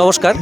নমস্কার।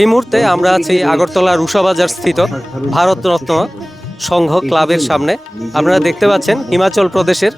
এই মুহূর্তে আমরা আছি আগরতলা রুষাবাজার স্থিত ভারতরত্ন সংঘ ক্লাবের সামনে। আপনারা দেখতে পাচ্ছেন হিমাচল প্রদেশের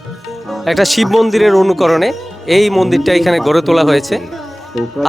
একটা শিব মন্দিরের অনুকরণে এই মন্দিরটা এখানে গড়ে তোলা হয়েছে।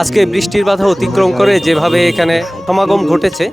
আজকে বৃষ্টির বাধা অতিক্রম করে যেভাবে এখানে সমাগম ঘটেছে,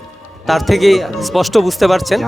তার থেকেই স্পষ্ট বুঝতে পারছেন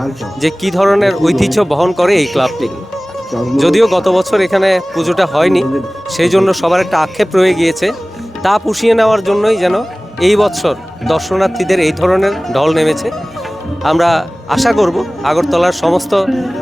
যে কি ধরনের ঐতিহ্য বহন করে এই ক্লাবটি। যদিও গত বছর এখানে পুজোটা হয়নি, সেই জন্য সবার একটা আক্ষেপ রয়ে গিয়েছে। তা পুষিয়ে নেওয়ার জন্যই যেন এই বছর দর্শনার্থীদের এই ধরনের ঢল নেমেছে। আমরা আশা করব আগরতলার সমস্ত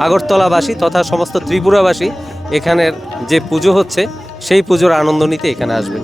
আগরতলাবাসী তথা সমস্ত ত্রিপুরাবাসী এখানের যে পুজো হচ্ছে, সেই পুজোর আনন্দ নিতে এখানে আসবেন।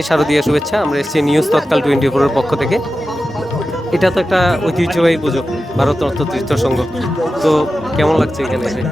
প্রথমেই শারদীয় শুভেচ্ছা। আমরা এসেছি নিউজ তৎকাল টোয়েন্টি ফোরের পক্ষ থেকে। এটা তো একটা ঐতিহ্যবাহী পুজো ভারতরত্ন তীর্থ সংঘ। তো কেমন লাগছে এখানে এসে?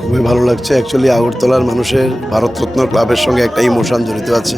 খুবই ভালো লাগছে। অ্যাকচুয়ালি আগরতলার মানুষের ভারতরত্ন ক্লাবের সঙ্গে একটা ইমোশন জড়িত আছে।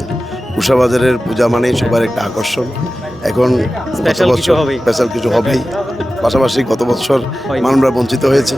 উষাবাজারের পূজা মানেই সবার একটা আকর্ষণ। এখন গত কিছু বছর স্পেশাল কিছু হবেই। পাশাপাশি গত বছর মানুষরা বঞ্চিত হয়েছে।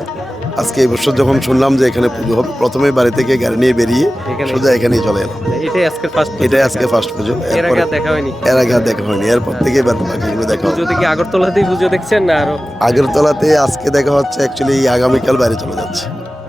আজকে এই বছর যখন শুনলাম যে এখানে পুজো হবে প্রথমে বাড়ি থেকে গাড়ি নিয়ে বেরিয়ে সোজা এখানেই চলে এলাম। এটাই আজকের ফার্স্ট এটাই আজকে ফার্স্ট পুজো। এর আগে দেখা হয়নি? এর আগে আর দেখা হয়নি। এরপর থেকে এবার বাকিগুলো দেখা হবে। আগরতলাতেই পুজো দেখছেন না আরও? আগরতলাতে আজকে দেখা হচ্ছে অ্যাকচুয়ালি আগামীকাল বাইরে চলে যাচ্ছে।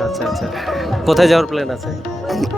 আচ্ছা আচ্ছা। কোথায় যাওয়ার প্ল্যান আছে?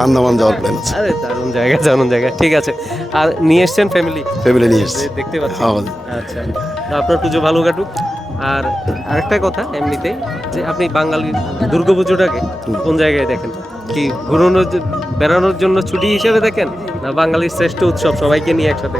আন্দামান যাওয়ার প্ল্যান আছে। আরে দারুণ জায়গা দারুণ জায়গা। ঠিক আছে। আর নিয়ে এসছেন ফ্যামিলি ফ্যামিলি নিয়ে এসছি। দেখতে পাচ্ছি। আচ্ছা। আপনার পুজো ভালো কাটুক। আর আরেকটা কথা এমনিতে যে আপনি বাঙালির দুর্গাপুজোটাকে কোন জায়গায় দেখেন? কি ঘুরানোর বেড়ানোর জন্য ছুটি হিসেবে দেখেন? না বাঙালির শ্রেষ্ঠ উৎসব সবাইকে নিয়ে একসাথে?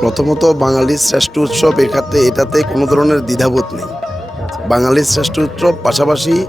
প্রথমত বাঙালির শ্রেষ্ঠ উৎসব এখানে এটাতে কোনো ধরনের দ্বিধাবোধ নেই। আচ্ছা। বাঙালির শ্রেষ্ঠ উৎসব পাশাপাশি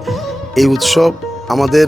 এই উৎসব আমাদের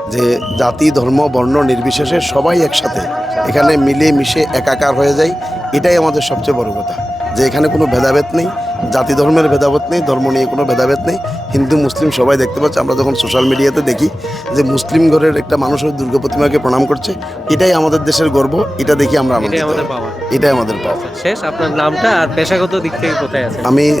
যে জাতি ধর্ম বর্ণ নির্বিশেষে সবাই একসাথে এখানে মিলে মিশে একাকার হয়ে যায় এটাই আমাদের সবচেয়ে বড় কথা। যে এখানে কোনো ভেদাভেদ নেই জাতি ধর্মের ভেদাভেদ নেই ধর্ম নিয়ে কোনো ভেদাভেদ নেই। হিন্দু মুসলিম সবাই দেখতে পাচ্ছে আমরা যখন সোশ্যাল মিডিয়াতে দেখি যে মুসলিম ঘরের একটা মানুষের দুর্গা প্রতিমাকে প্রণাম করছে এটাই আমাদের দেশের গর্ব এটা দেখি আমরা এটাই আমাদের পাওয়া। পাওয়া। শেষ আপনার নামটা আর পেশাগত দিক থেকে কোথায় আছে? আমি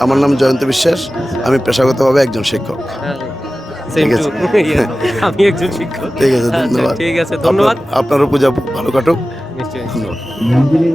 আমার নাম জয়ন্ত বিশ্বাস আমি পেশাগতভাবে একজন শিক্ষক। ঠিক আছে। আমি একজন শিক্ষক। ঠিক আছে আচ্ছা, ধন্যবাদ। ঠিক আছে ধন্যবাদ। আপনার- আপনারও পূজা ভালো কাটুক।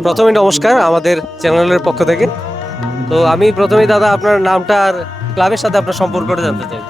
প্রথমে নমস্কার আমাদের চ্যানেলের পক্ষ থেকে। তো আমি প্রথমেই দাদা আপনার নামটা আর ক্লাবের সাথে আপনার সম্পর্কটা জানতে চাই।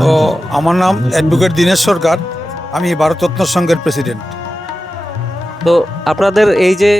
তো আমার নাম অ্যাডভোকেট দীনেশ সরকার। আমি ভারতরত্ন সংঘের প্রেসিডেন্ট। তো আপনাদের এই যে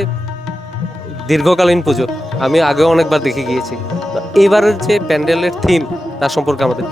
দীর্ঘকালীন পুজো আমি আগেও অনেকবার দেখে গিয়েছি। তো এবারের যে প্যান্ডেলের থিম তার সম্পর্কে আমাদের?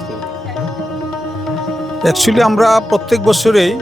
অ্যাকচুয়ালি আমরা প্রত্যেক বছরেই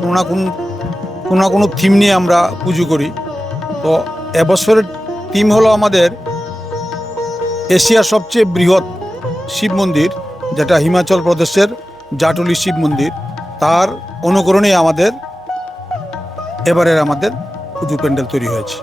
কোনো না কোন কোনো না কোনো থিম নিয়ে আমরা পুজো করি। তো এবছরের থিম হলো আমাদের এশিয়ার সবচেয়ে বৃহৎ শিব মন্দির যেটা হিমাচল প্রদেশের জাটুলি শিব মন্দির তার অনুকরণে আমাদের এবারের আমাদের পুজো প্যান্ডেল তৈরি হয়েছে।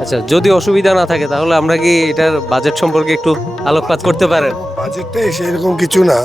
আচ্ছা যদি অসুবিধা না থাকে তাহলে আমরা কি এটার বাজেট সম্পর্কে একটু আলোকপাত করতে পারেন? বাজেটটা সেরকম কিছু না।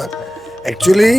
অ্যাকচুয়ালি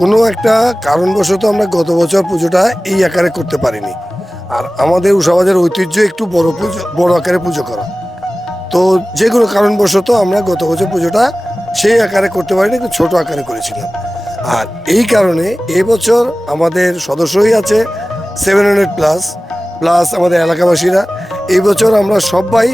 কোনো একটা কারণবশত আমরা গত বছর পুজোটা এই আকারে করতে পারিনি। আর আমাদের উষাবাজার ঐতিহ্য একটু বড় পুজো বড় আকারে পুজো করা। তো যে কোনো কারণবশত আমরা গত বছর পুজোটা সেই আকারে করতে পারিনি, একটু ছোটো আকারে করেছিলাম। আর এই কারণে এবছর আমাদের সদস্যই আছে সেভেন হান্ড্রেড প্লাস প্লাস আমাদের এলাকাবাসীরা। এই বছর আমরা সবাই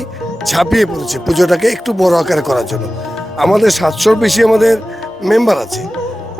ঝাঁপিয়ে পড়েছি পুজোটাকে একটু বড় আকারে করার জন্য। আমাদের সাতশোর বেশি আমাদের মেম্বার আছে।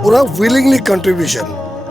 ওরা উইলিংলি কন্ট্রিবিউশন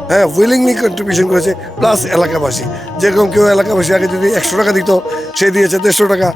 হ্যাঁ উইলিংলি কন্ট্রিবিউশন করেছে প্লাস এলাকাবাসী। যেরকম কেউ এলাকাবাসী আগে যদি একশো টাকা দিত, সে দিয়েছে দেড়শো টাকা।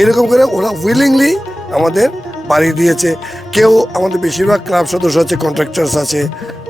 এরকম করে ওরা উইলিংলি আমাদের বাড়ি দিয়েছে। কেউ আমাদের বেশিরভাগ ক্লাব সদস্য আছে কন্ট্রাক্টার্স আছে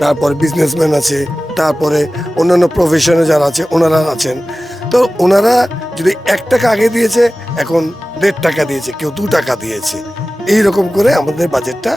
তারপর বিজনেসম্যান আছে তারপরে অন্যান্য প্রফেশনে যারা আছে ওনারা আছেন। তো ওনারা যদি এক টাকা আগে দিয়েছে এখন দেড় টাকা দিয়েছে কেউ দু টাকা দিয়েছে। এই রকম করে আমাদের বাজেটটা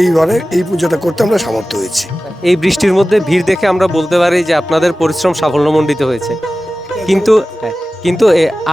এইবারে এই পুজোটা করতে আমরা সামর্থ্য হয়েছি। এই বৃষ্টির মধ্যে ভিড় দেখে আমরা বলতে পারি যে আপনাদের পরিশ্রম সাফল্যমণ্ডিত হয়েছে। কিন্তু হ্যাঁ, কিন্তু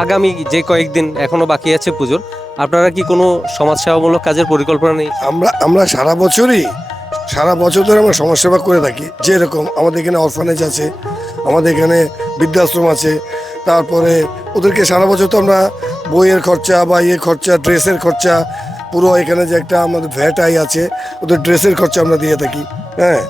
আগামী যে কয়েকদিন এখনও বাকি আছে পুজোর, আপনারা কি কোনো সমাজসেবামূলক কাজের পরিকল্পনা নেই? আমরা আমরা সারা বছরই, সারা বছর ধরে আমরা সমাজসেবা করে থাকি। যেরকম আমাদের এখানে অরফানেজ আছে, আমাদের এখানে বৃদ্ধাশ্রম আছে, তারপরে ওদেরকে সারা বছর তো আমরা বইয়ের খরচা বা ইয়ে খরচা, ড্রেসের খরচা, পুরো এখানে যে একটা আমাদের ভ্যাট আই আছে, ওদের ড্রেসের খরচা আমরা দিয়ে থাকি হ্যাঁ।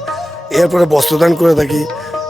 এরপরে বস্ত্রদান করে থাকি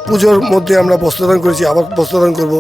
পুজোর মধ্যে আমরা বস্ত্রদান করেছি, আবার বস্ত্রদান করব।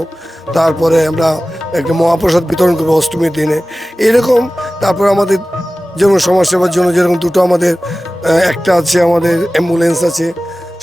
তারপরে আমরা একটা মহাপ্রসাদ বিতরণ করব অষ্টমীর দিনে। এরকম তারপর আমাদের যেমন সমাজসেবার জন্য যেরকম দুটো আমাদের একটা আছে আমাদের অ্যাম্বুলেন্স আছে।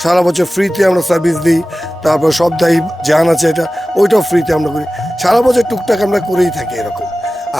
সারা বছর ফ্রিতে আমরা সার্ভিস দিই, তারপর সপ্তাহে যান আছে এটা, ওইটাও ফ্রিতে আমরা করি। সারা বছর টুকটাক আমরা করেই থাকি এরকম।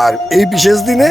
আর এই বিশেষ দিনে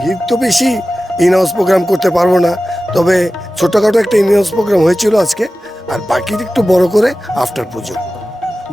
ভিড় তো বেশি ইন হাউস প্রোগ্রাম করতে পারব না। তবে ছোটোখাটো একটা ইন হাউস প্রোগ্রাম হয়েছিল আজকে, আর বাকি একটু বড় করে আফটার পুজো।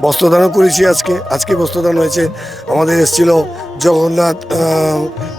বস্ত্রদানও করেছি আজকে। আজকে বস্ত্রদান হয়েছে। আমাদের এসেছিল জগন্নাথ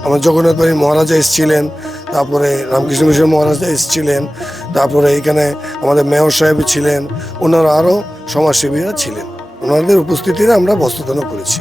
আমার জগন্নাথ বাড়ির মহারাজা এসেছিলেন। তারপরে রামকৃষ্ণ মিশন মহারাজা এসেছিলেন। তারপরে এখানে আমাদের মেয়র সাহেব ছিলেন। ওনারা আরও সমাজসেবীরা ছিলেন। ওনাদের উপস্থিতিতে আমরা বস্ত্রদানও করেছি।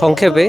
সংক্ষেপে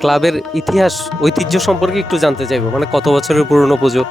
ক্লাবের ইতিহাস ঐতিহ্য সম্পর্কে একটু জানতে চাইব। মানে কত বছরের পুরনো পুজো?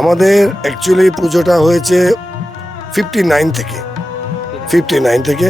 আমাদের অ্যাকচুয়ালি পুজোটা হয়েছে ফিফটি নাইন থেকে। ফিফটি নাইন থেকে।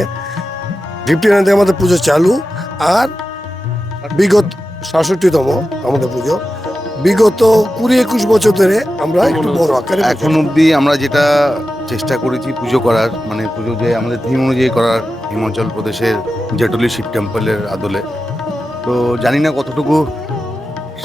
ফিফটি নাইন থেকে আমাদের পুজো চালু আর বিগত সাতষট্টিতম আমাদের পুজো। বিগত কুড়ি একুশ বছর ধরে আমরা একটু বড় আকারে এখন অবধি আমরা যেটা চেষ্টা করেছি পুজো করার মানে পুজো যে আমাদের থিম অনুযায়ী করার হিমাচল প্রদেশের জেটলি শিব টেম্পলের আদলে তো জানি না কতটুকু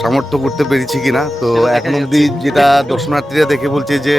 সামর্থ্য করতে পেরেছি কিনা। তো এখন। অবধি যেটা দর্শনার্থীরা দেখে বলছে যে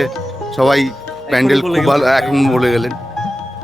সবাই প্যান্ডেল খুব ভালো এখন বলে গেলেন।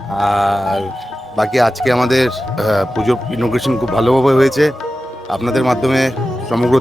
আর বাকি আজকে আমাদের পুজোর ইনোগ্রেশন খুব ভালোভাবে হয়েছে। আপনাদের মাধ্যমে সমগ্র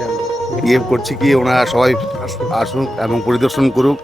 জানব। ইয়ে করছি কি ওনারা সবাই আসুক এবং পরিদর্শন করুক।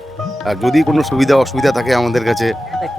আর যদি কোনো সুবিধা অসুবিধা থাকে আমাদের কাছে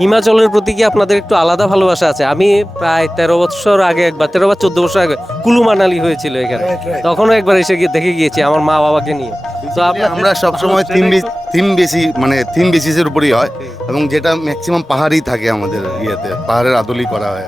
হিমাচলের প্রতি কি আপনাদের একটু আলাদা ভালোবাসা আছে? আমি প্রায় তেরো বছর আগে একবার তেরো বা চোদ্দ বছর আগে কুলু মানালি হয়েছিল এখানে. তখনও একবার এসে গিয়ে দেখে গিয়েছি আমার মা বাবাকে নিয়ে। তো আপনার আমরা সবসময় থিম থিম বেশি মানে থিম বেসিসের উপরই হয় এবং যেটা ম্যাক্সিমাম পাহাড়ই থাকে আমাদের ইয়েতে পাহাড়ের আদলই করা হয়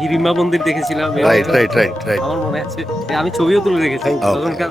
হিরিম্বা মন্দির দেখেছিলাম রাইট রাইট রাইট রাইট আমার মনে আছে। আমি ছবিও তুলে Okay. তখনকার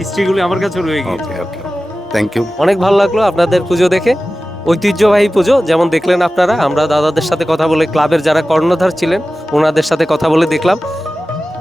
হিস্ট্রিগুলো আমার কাছে রয়ে গিয়েছে। থ্যাংক ইউ অনেক ভালো লাগল আপনাদের পুজো দেখে। ঐতিহ্যবাহী পুজো, যেমন দেখলেন আপনারা, আমরা দাদাদের সাথে কথা বলে, ক্লাবের যারা কর্ণধার ছিলেন, ওনাদের সাথে কথা বলে দেখলাম।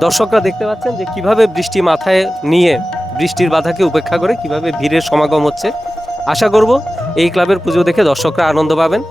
দর্শকরা দেখতে পাচ্ছেন যে কীভাবে বৃষ্টি মাথায় নিয়ে, বৃষ্টির বাধাকে উপেক্ষা করে কীভাবে ভিড়ের সমাগম হচ্ছে। আশা করব এই ক্লাবের পুজো দেখে দর্শকরা আনন্দ পাবেন।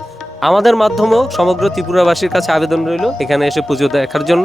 আমাদের মাধ্যমেও সমগ্র ত্রিপুরাবাসীর কাছে আবেদন রইল এখানে এসে পুজো দেখার জন্য।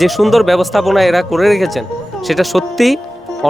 যে সুন্দর ব্যবস্থাপনা এরা করে রেখেছেন, সেটা সত্যিই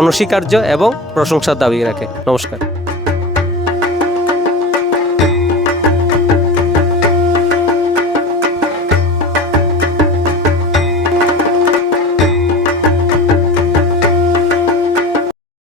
অনস্বীকার্য এবং প্রশংসার দাবি রাখে। নমস্কার।